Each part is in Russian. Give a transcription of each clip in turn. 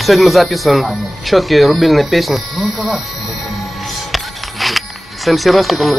Сегодня мы записываем четкие рубильные песни. С МС Ростиком.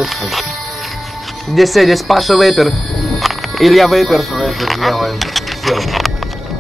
Здесь здесь Паша Вейпер. Илья Вейпер.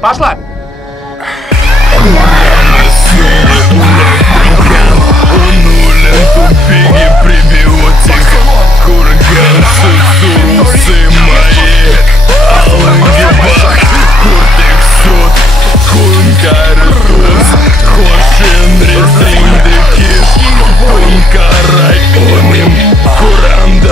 Пошла!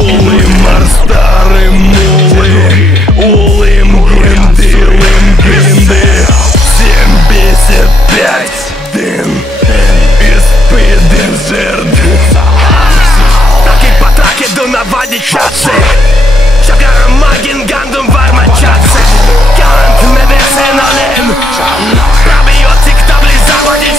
Holy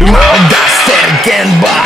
Morda Sergenba!